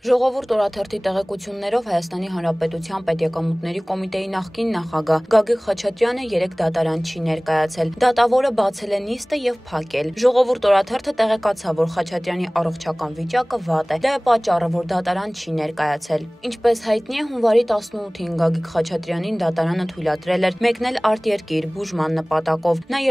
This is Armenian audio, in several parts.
Ժողովուրդ օրաթերթի տեղեկություններով Հայաստանի Հանրապետության Պետեկամուտների կոմիտեի նախկին նախագահ Գագիկ Խաչատրյանը երեք դատարան չի ներկայացել։ Դատավորը բացել է նիստը եւ փակել։ Ժողովուրդ օրաթերթը տեղեկացավ, որ Խաչատրյանի առողջական վիճակը վատ է։ Դա է պատճառը, որ դատարան չի ներկայացել։ Ինչպես հայտնի է, հունվարի 18-ին Գագիկ Խաչատրյանին դատարանը թույլատրել էր մեկնել արտերկիր բուժման նպատակով։ Նա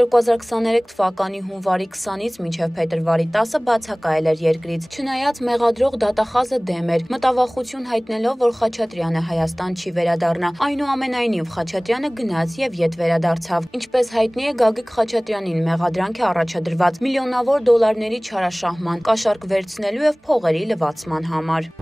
2023 թվականի հունվարի 20-ից մինչև փետրվարի 10-ը բացակայել էր երկրից։ Չնայած մեղադրող դատախազը դեմ էր, մտավախություն հայտնելով, որ Խաչատրյանը Հայաստան չի վերադառնա։ Այնուամենայնիվ Խաչատրյանը գնաց եւ ետ վերադարձավ։ Ինչպես հայտնի է, Գագիկ Խաչատրյանին մեղադրանք է առաջադրված միլիոնավոր դոլարների չարաշահման, կաշառք վերցնելու եւ փողերի լվացման համար։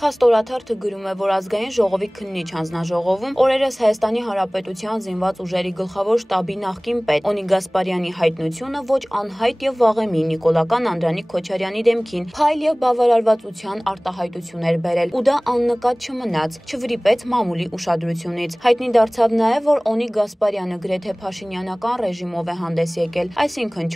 Փաստորաթերթը գրում է, որ ազգային ժողովի քննիչ հանձնաժողովում օրերս Հայաստանի Հանրապետության զինված ուժերի գլխավոր շտաբի նախկին պետ Օնի Գասպարյանի հայտնությունը ոչ անհայտ եւ վաղեմի Նիկոլական Անդրանիկ Քոչարյանի դեմքին փայլ եւ բավարարվածության արտահայտություններ բերել ու դա աննկատ չմնաց, չվրիպեց մամուլի ուշադրությունից։ Հայտնի դարձավ նաեւ, որ Օնի Գասպարյանը գրեթե Փաշինյանական ռեժիմով է հանդես եկել, այսինքն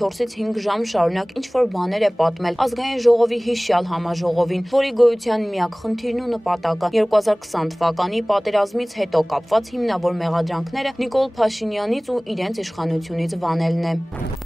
4-ից 5 ժամ շարունակ ինչ որ բաներ է պատմել ազգային ժողովի հիշյալ համաժողովին, որի գոյության միակ խնդիրն ու նպատակը 2020 թվականի պատերազմից հետո կապված հիմնավոր մեղադրանքները Նիկոլ Փաշինյանից ու իրենց իշխանությունից վանելն է։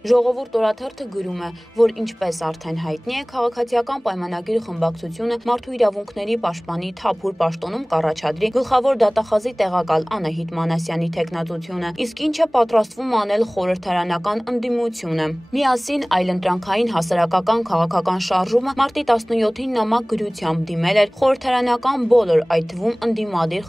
Ժողովուրդ օրաթերթը գրում է, որ ինչպես արդեն հայտնի է, քաղաքացիական պայմանագիր խմբակցությունը մարդու իրավունքների պաշտպանի թափուր պաշտոնում կառաջադրի գլխավոր դատախազի տեղակալ Անահիտ Մանասյանի տեխնատությունը, իսկ ինչ է պատրաստվում անել խորհրդարանական ընդդիմությունը։ Միասին այլընտրանքային հասարակական քաղաքական շարժումը մարտի 17-ին նամակ գրությամբ դիմել էր խորհրդարանական բոլոր, այդ թվում ընդդիմադիր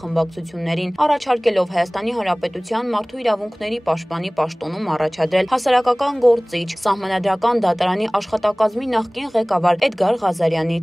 խմբակցություններին, առաջարկելով Հայաստանի Հանրապետության մարդու իրավունքների պաշտպանի պաշտոնում առաջադրել հասարակական գործիչ, սահմանադրական դատարանի աշխատակազմի նախկին ղեկավար Էդգար Ղազարյանի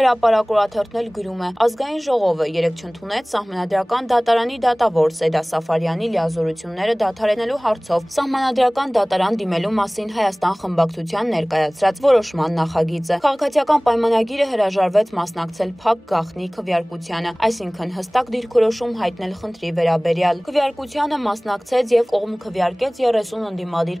հրապարակ օրաթերթն էլ գրում է. «Ազգային ժողովը երեկ չընդունեց Սահմանադրական դատարանի դատավոր Սեդա Սաֆարյանի լիազորությունները դադարեցնելու հարցով Սահմանադրական դատարան դիմելու մասին Հայաստան խմբակցության ներկայացրած որոշման նախագիծը։ Քաղաքացիական պայմանագիրը հրաժարվեց մասնակցել փակ գախնի քվեարկությանը, այսինքն հստակ դիրքորոշում հայտնել խնդրի վերաբերյալ։ Քվեարկությանը մասնակցեց եւ կողմ քվեարկեց 30 ընդդիմադիր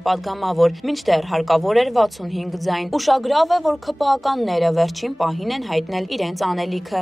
падգամավոր, մինչդեռ հարկավոր էր 65 ձայն։ Ուշագրավ է, որ ԿՊԱ-ականները վերջին պահին են հայտնել հայտնել իրենց անելիքը։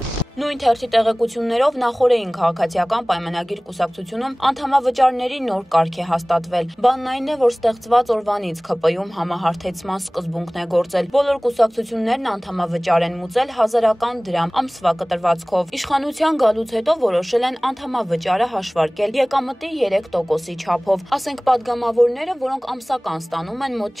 Նույն թերթի տեղեկություններով նախորդային քաղաքացիական պայմանագիր կուսակցությունում անդամավճարների նոր կարգ է հաստատվել։ Բանն այն է, որ ստեղծված օրվանից ԿՊ-ում համահարթեցման սկզբունքն է գործել։ Բոլոր կուսակցություններն անդամավճար են մուծել հազարական դրամ ամսվա կտրվածքով։ Իշխանության գալուց հետո որոշել են անդամավճարը հաշվարկել եկամտի 3%-ի չափով։ Ասենք падգամավորները, որոնք ամսական ստանում են մոտ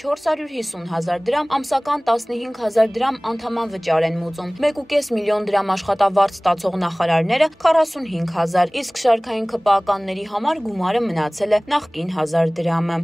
450 հազար դրամ, ամսական 15 հազար դրամ անդամավճար են մուծում։ 1.5 միլիոն դրամ աշխատավարձ վարձ ստացող նախարարները 45 հազար, իսկ շարքային ԿՊԱ-կանների համար գումարը մնացել է նախկին 1000 դրամը։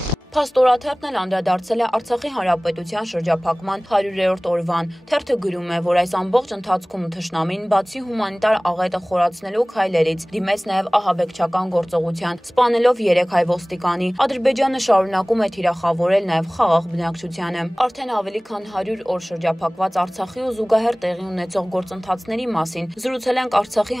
Փաստորաթերթն էլ անդրադարձել է Արցախի Հանրապետության շրջափակման 100-րդ օրվան։ Թերթը գրում է, որ այս ամբողջ ընթացքում թշնամին բացի հումանիտար աղետը խորացնելու քայլերից դիմեց նաև ահաբեկչական գործողության, սպանելով 3 հայ ոստիկանի։ Ադրբեջանը շարունակում է թիրախավորել նաև խաղաղ բնակչությանը։ Արդեն ավելի քան 100 օր շրջափակված Արցախի ու զուգահեռ տեղի ունեցող գործընթացների մասին զրուցել ենք Արցախի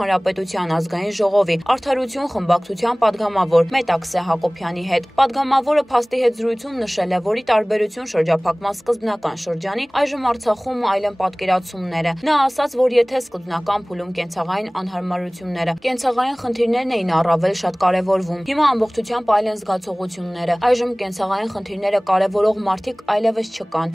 Հանրապետության ազգային ժողովի Արդարություն խմբակցության падգամավոր Մետաքսե Հակոբյանի հետ։ Падգամավորը փաստի Արցախի հետ զրույցում նշել է, որ ի տարբերություն շրջափակման սկզբնական շրջանի, այժմ Արցախում այլն պատկերացումները։ Նա ասաց, որ եթե սկզբնական փուլում կենցաղային անհարմարությունները, կենցաղային խնդիրներն էին առավել շատ կարևորվում, հիմա ամբողջությամբ այլ են զգացողությունները։ Այժմ կենցաղային խնդիրները կարևորող մարդիկ այլևս չկան,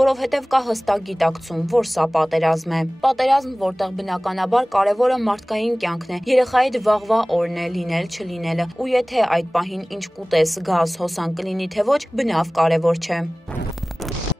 որովհետև կա հստակ գիտակցում, որ սա պատերազմ է։ Պատերազմ, որտեղ բնականաբար կարևորը մարդկային կյանքն է, երեխայիդ վաղվա օրն է լինել չլինելը, ու եթե այդ պահին ինչ կուտես, գազ, հոսանք կլինի թե ոչ, բնավ կարևոր չէ։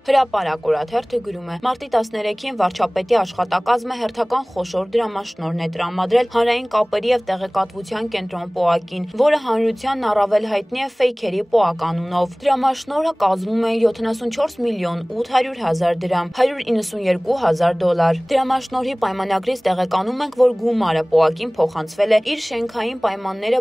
Հրապարակ օրաթերթը գրում է. Մարտի 13-ին վարչապետի աշխատակազմը հերթական խոշոր դրամաշնորհն է տրամադրել հանրային կապերի եւ տեղեկատվության կենտրոն ՊՕԱԿ-ին, որը հանրությանն առավել հայտնի է ֆեյքերի ՊՕԱԿ անունով։ Դրամաշնորհը կազմում է 74 միլիոն 800 հազար դրամ, 192 հազար դոլար։ Դրամաշնորհի պայմանագրից տեղեկանում ենք, որ գումարը ՊՕԱԿ-ին փոխանցվել է իր շենքային պայմանները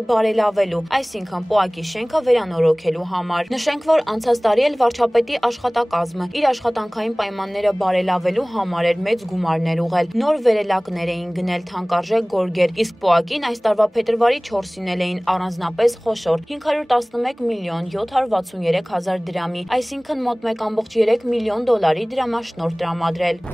բարելավելու, այսինքն ՊՕԱԿ-ի շենքը վերանորոգելու համար։ Նշենք, որ անցած տարի էլ վարչապետի աշխատակազմը իր աշխատանքային պայմանները բարելավելու համար էր մեծ գումարներ ուղղել։ Նոր վերելակներ էին գնել թանկարժեք գորգեր, իսկ ՊՕԱԿ-ին այս տարվա փետրվարի 4-ին էլ էին առանձնապես խոշոր 511 միլիոն 763 հազար դրամի, այսինքն մոտ 1.3 միլիոն դոլարի դրամաշնորհ տրամադրել։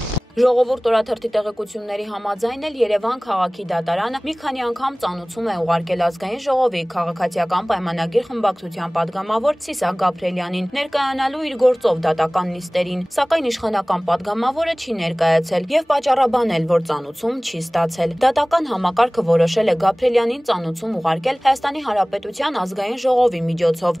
Ժողովուրդ օրաթերթի տեղեկությունների համաձայն էլ Երևան քաղաքի դատարանը մի քանի անգամ ծանուցում է ուղարկել ազգային ժողովի քաղաքացիական պայմանագիր խմբակցության падգամավոր Սիսակ Գաբրելյանին ներկայանալու իր գործով դատական նիստերին, սակայն իշխանական падգամավորը չի ներկայացել եւ պատճառաբանել, որ ծանուցում չի ստացել։ Դատական համակարգը որոշել է Գաբրելյանին ծանուցում ուղարկել Հայաստանի Հանրապետության ազգային ժողովի միջոցով,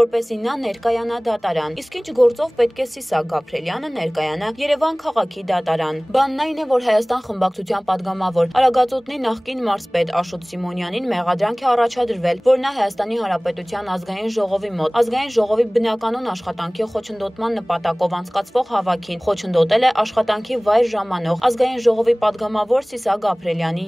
որպեսզի նա ներկայանա դատարան։ Իսկ ինչ գործով պետք է Սիսակ Գաբրելյանը ներկայանա Երևան քաղաքի դատարան։ Բանն այն է, որ Հայաստան խմբակցության падգամավոր Արագածոտնի նախկին մարզպետ Աշոտ Սիմոնյանին մեղադրանք է առաջադրվել, որ նա Հայաստանի Հանրապետության ազգային ժողովի մոտ ազգային ժողովի բնականոն աշխատանքի խոչընդոտման նպատակով անցկացվող հավաքին խոչընդոտել է աշխատանքի վայր ժամանող ազգային ժողովի падգամավոր Սիսակ Գաբրելյանի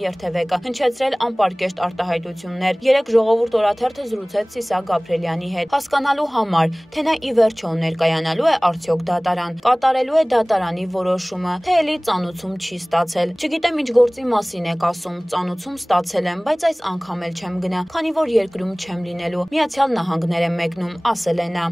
երթևեկը, հնչեցրել անպարկեշտ արտահայտություններ։ Երեք ժողովուրդ օրաթերթը զրուցեց Սիսակ Գաբրելյանի հետ, հասկանալու համար, թե նա ի վերջո ներկայանալու է արդյոք դատարան, կատարելու է դատարանի որոշումը, թե էլի ծանուցում չի ստացել։ Չգիտեմ ինչ գործի մասին եք ասում, ծանուցում ստացել եմ, բայց այս անգամ էլ չեմ գնա, քանի որ երկրում չեմ լինելու։ Միացյալ Նահանգներ եմ մեկնում, ասել է նա։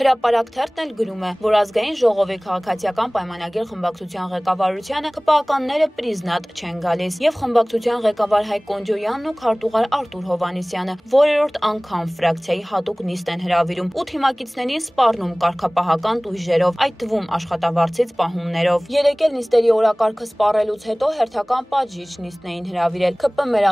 Հրապարակ թերթն էլ գրում է, որ ազգային ժողովի քաղաքացիական պայմանագիր խմբակցության ղեկավարությանը ԿՊԱ-ականները պրիզնատ չեն գալիս եւ խմբակցության ղեկավար Հայկ Կոնջոյանն ու քարտուղար Արտուր Հովանեսյանը որերորդ անգամ ֆրակցիայի հատուկ նիստ են հրավիրում ու թիմակիցներին սպառնում կարգապահական տույժերով, այդ թվում աշխատավարձից պահումներով։ Երեկ էլ նիստերի օրակարգը սպառելուց հետո հերթական պատժիչ նիստն էին հրավիրել։ ԿՊ մեր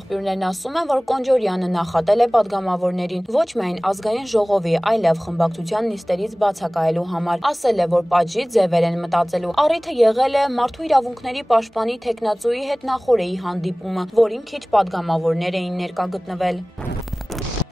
աղբյուրներն ասում են, որ Կոնջոյանը նախատել է падգամավորներին ոչ միայն ազգային ժողովի, այլև խմբակցության նիստերի ծախսերից բացակայելու համար։ Ասել է, որ պատժի ձևեր են մտածելու։ Առիթը եղել է մարդու իրավունքների պաշտպանի տեխնացուի հետ նախորեի հանդիպումը, որին քիչ պատգամավորներ էին ներկա գտնվել։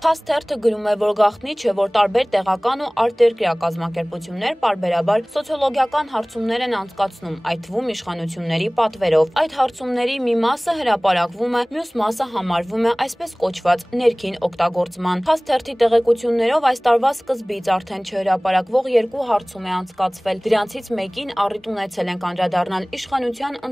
Փաստ թերթը գրում է, որ գաղտնի չէ, որ տարբեր տեղական ու արտերկրյա կազմակերպություններ պարբերաբար սոցիոլոգիական հարցումներ են անցկացնում, այդ թվում իշխանությունների պատվերով։ Այդ հարցումների մի մասը հրապարակվում է, մյուս մասը համարվում է այսպես կոչված ներքին օգտագործման։ Փաստ թերթի տեղեկություններով այս տարվա սկզբից արդեն չհրապարակվող երկու հարցում է անցկացվել։ Դրանցից մեկին առիթ ունեցել են անդրադառնալ իշխանության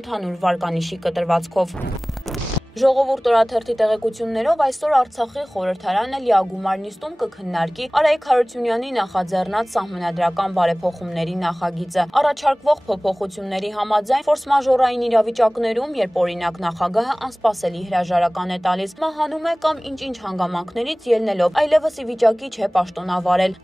ընդհանուր վարկանիշի կտրվածքով։ Ժողովուրդ օրաթերթի տեղեկություններով այսօր Արցախի խորհրդարանը լիագումար նիստում կքննարկի Արայք Հարությունյանի նախաձեռնած սահմանադրական բարեփոխումների նախագիծը։ Առաջարկվող փոփոխությունների համաձայն ֆորս-մաժորային իրավիճակներում, երբ օրինակ նախագահը անսպասելի հրաժարական է տալիս, մահանում է կամ ինչ-ինչ հանգամանքներից ելնելով, այլևս ի վիճակի չէ պաշտոնավարել,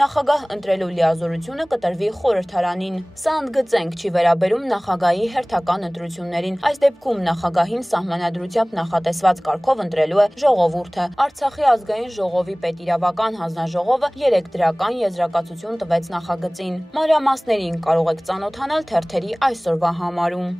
նախագահ ընտրելու լիազորությունը կտրվի խորհրդարանին։ Սա ընդգծենք չի վերաբերում նախագահի հերթական ընտրություններին։ Այս դեպքում նախագահին սահմանադրությամբ նախ նախատեսված կարգով ընտրելու է ժողովուրդը։ Արցախի ազգային ժողովի պետիրավական հանձնաժողովը 3 դրական եզրակացություն տվեց նախագծին։ Մանրամասներին կարող եք ծանոթանալ թերթերի այսօրվա համարում։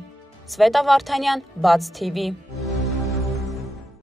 Սվետա Վարդանյան, Բաց TV